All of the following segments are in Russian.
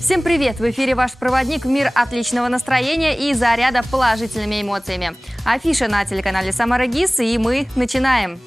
Всем привет! В эфире ваш проводник в мир отличного настроения и заряда положительными эмоциями. Афиша на телеканале Самара ГИС, и мы начинаем.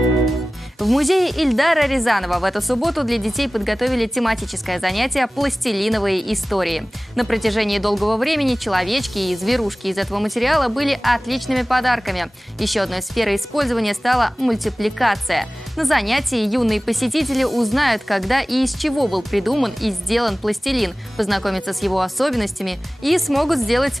В музее Ильдара Рязанова в эту субботу для детей подготовили тематическое занятие «Пластилиновые истории». На протяжении долгого времени человечки и зверушки из этого материала были отличными подарками. Еще одной сферой использования стала мультипликация. На занятии юные посетители узнают, когда и из чего был придуман и сделан пластилин, познакомятся с его особенностями и смогут сделать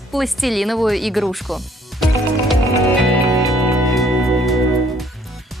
пластилиновую игрушку.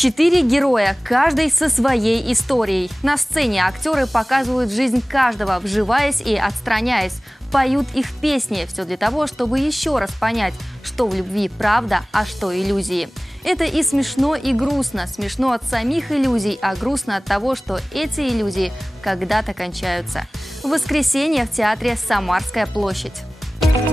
Четыре героя, каждый со своей историей. На сцене актеры показывают жизнь каждого, вживаясь и отстраняясь. Поют их песни. Все для того, чтобы еще раз понять, что в любви правда, а что иллюзии. Это и смешно, и грустно. Смешно от самих иллюзий, а грустно от того, что эти иллюзии когда-то кончаются. В воскресенье в театре «Самарская площадь».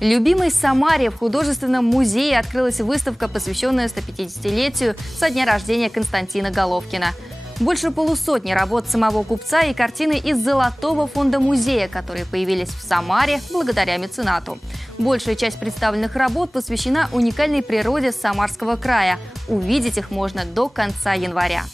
Любимой Самаре в художественном музее открылась выставка, посвященная 150-летию со дня рождения Константина Головкина. Больше полусотни работ самого купца и картины из Золотого фонда музея, которые появились в Самаре благодаря меценату. Большая часть представленных работ посвящена уникальной природе Самарского края. Увидеть их можно до конца января.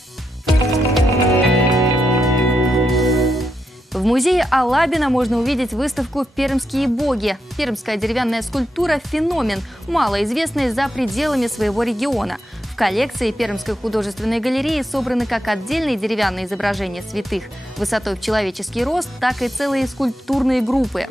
В музее Алабина можно увидеть выставку «Пермские боги». Пермская деревянная скульптура – феномен, малоизвестный за пределами своего региона. В коллекции Пермской художественной галереи собраны как отдельные деревянные изображения святых высотой в человеческий рост, так и целые скульптурные группы.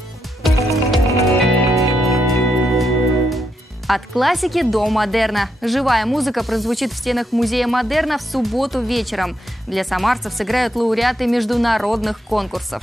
От классики до модерна. Живая музыка прозвучит в стенах музея модерна в субботу вечером. Для самарцев сыграют лауреаты международных конкурсов.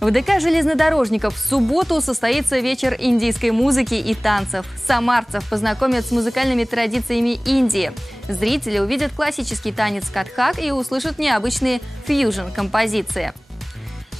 В ДК железнодорожников в субботу состоится вечер индийской музыки и танцев. Самарцев познакомят с музыкальными традициями Индии. Зрители увидят классический танец катхак и услышат необычные фьюжн-композиции.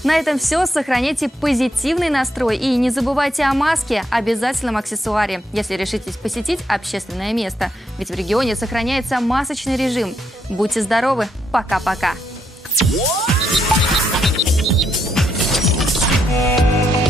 На этом все. Сохраняйте позитивный настрой и не забывайте о маске, обязательном аксессуаре, если решитесь посетить общественное место. Ведь в регионе сохраняется масочный режим. Будьте здоровы. Пока-пока. Yeah.